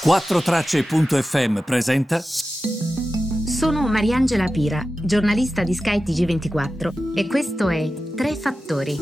4Tracce.fm presenta. Sono Mariangela Pira, giornalista di Sky TG24 e questo è Tre Fattori.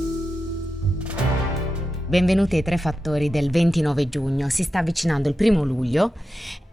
Benvenuti ai Tre Fattori del 29 giugno. Si sta avvicinando il primo luglio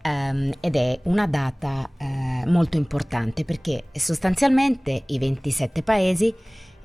ehm, ed è una data eh, molto importante perché sostanzialmente i 27 paesi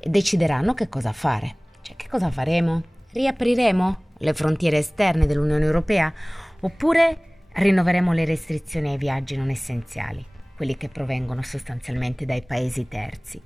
decideranno che cosa fare. Cioè, che cosa faremo? Riapriremo le frontiere esterne dell'Unione Europea oppure Rinnoveremo le restrizioni ai viaggi non essenziali, quelli che provengono sostanzialmente dai paesi terzi.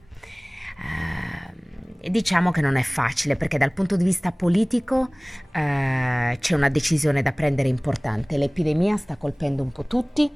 Uh, diciamo che non è facile perché dal punto di vista politico uh, c'è una decisione da prendere importante. L'epidemia sta colpendo un po' tutti,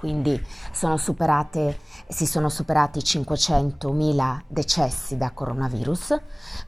quindi sono si sono superati 500.000 decessi da coronavirus.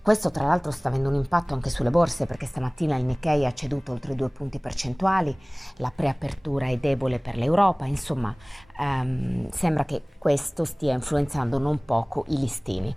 Questo tra l'altro sta avendo un impatto anche sulle borse perché stamattina il Nikkei ha ceduto oltre due punti percentuali, la preapertura è debole per l'Europa, insomma ehm, sembra che questo stia influenzando non poco i listini.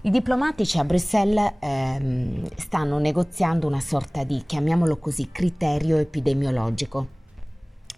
I diplomatici a Bruxelles ehm, stanno negoziando una sorta di, chiamiamolo così, criterio epidemiologico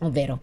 ovvero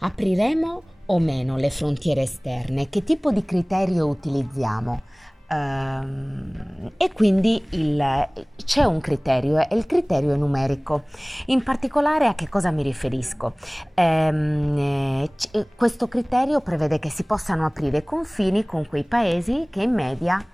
apriremo o meno le frontiere esterne, che tipo di criterio utilizziamo? Um, e quindi il, c'è un criterio, è il criterio numerico. In particolare a che cosa mi riferisco? C- questo criterio prevede che si possano aprire confini con quei paesi che in media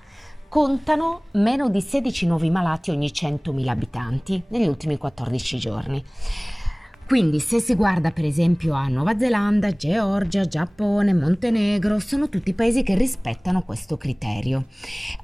contano meno di 16 nuovi malati ogni 100.000 abitanti negli ultimi 14 giorni. Quindi se si guarda per esempio a Nuova Zelanda, Georgia, Giappone, Montenegro, sono tutti paesi che rispettano questo criterio.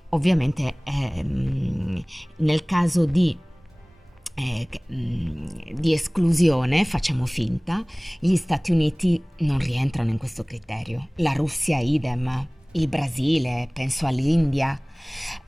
Ovviamente ehm, nel caso di eh, mm, di esclusione, facciamo finta, gli Stati Uniti non rientrano in questo criterio, la Russia idem, il Brasile, penso all'India.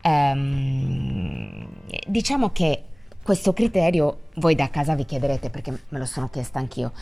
Um, diciamo che questo criterio voi da casa vi chiederete perché me lo sono chiesta anch'io,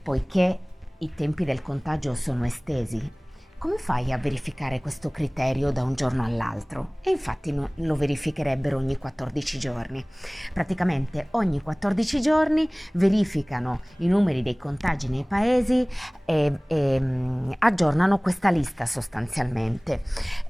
poiché i tempi del contagio sono estesi, come fai a verificare questo criterio da un giorno all'altro? E infatti no, lo verificherebbero ogni 14 giorni. Praticamente ogni 14 giorni verificano i numeri dei contagi nei paesi e, e um, aggiornano questa lista sostanzialmente.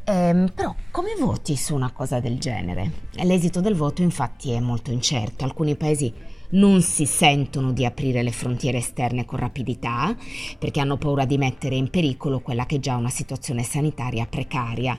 Ehm, però come voti su una cosa del genere? L'esito del voto infatti è molto incerto. Alcuni paesi non si sentono di aprire le frontiere esterne con rapidità perché hanno paura di mettere in pericolo quella che è già una situazione sanitaria precaria.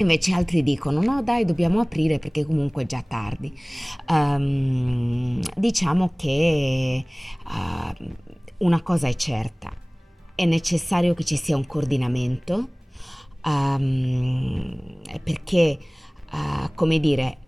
Invece altri dicono no dai dobbiamo aprire perché comunque è già tardi. Um, diciamo che uh, una cosa è certa, è necessario che ci sia un coordinamento um, perché, uh, come dire,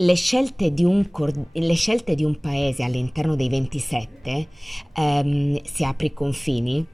le scelte, un, le scelte di un, paese all'interno dei 27, ehm, se apri i confini,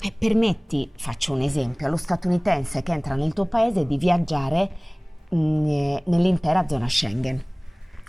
e permetti, faccio un esempio, allo statunitense che entra nel tuo paese di viaggiare mh, mm, nell'intera zona Schengen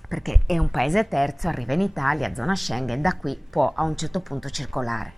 perché è un paese terzo, arriva in Italia, zona Schengen, da qui può a un certo punto circolare.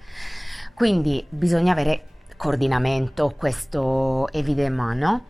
Quindi bisogna avere coordinamento, questo evidemment, no?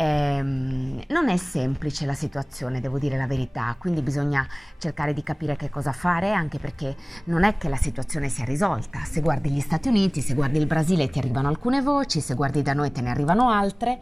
Ehm, non è semplice la situazione, devo dire la verità, quindi bisogna cercare di capire che cosa fare, anche perché non è che la situazione sia risolta. Se guardi gli Stati Uniti, se guardi il Brasile ti arrivano alcune voci, se guardi da noi te ne arrivano altre,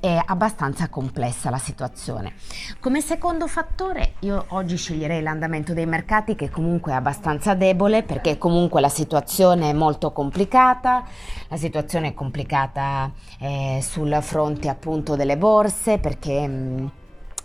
è abbastanza complessa la situazione. Come secondo fattore io oggi sceglierei l'andamento dei mercati che comunque è abbastanza debole perché comunque la situazione è molto complicata, la situazione è complicata eh, sul fronte appunto delle borse perché... Mm,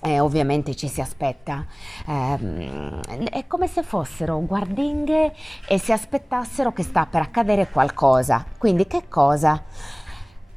eh, ovviamente ci si aspetta, eh, è come se fossero guardinghe e si aspettassero che sta per accadere qualcosa. Quindi che cosa?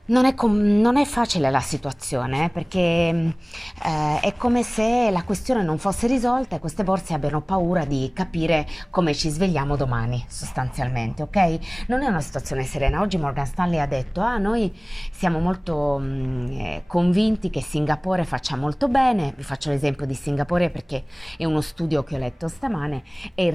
Non è, com- non è, facile la situazione eh, perché eh, è come se la questione non fosse risolta e queste borse abbiano paura di capire come ci svegliamo domani, sostanzialmente, ok? Non è una situazione serena. Oggi Morgan Stanley ha detto: Ah, noi siamo molto mh, mm, eh, convinti che Singapore faccia molto bene. Vi faccio l'esempio di Singapore perché è uno studio che ho letto stamane e il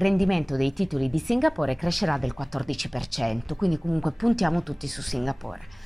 rendimento dei titoli di Singapore crescerà del 14%. Quindi, comunque, puntiamo tutti su Singapore.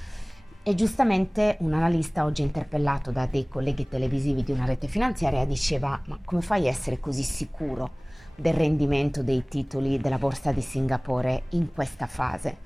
E giustamente un analista oggi interpellato da dei colleghi televisivi di una rete finanziaria diceva ma come fai a essere così sicuro? del rendimento dei titoli della borsa di Singapore in questa fase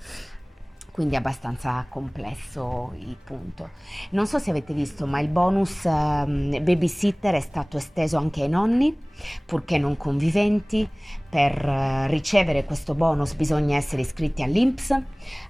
quindi è abbastanza complesso il punto. Non so se avete visto, ma il bonus um, babysitter è stato esteso anche ai nonni, purché non conviventi. Per uh, ricevere questo bonus bisogna essere iscritti all'INPS,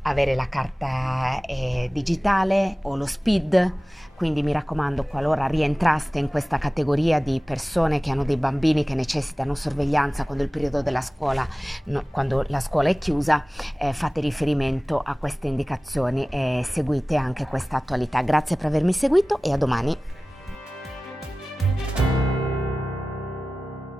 avere la carta eh, digitale o lo SPID, quindi mi raccomando, qualora rientraste in questa categoria di persone che hanno dei bambini che necessitano sorveglianza quando il periodo della scuola, no, quando la scuola è chiusa, eh, fate riferimento a queste indicazioni e seguite anche questa attualità. Grazie per avermi seguito e a domani.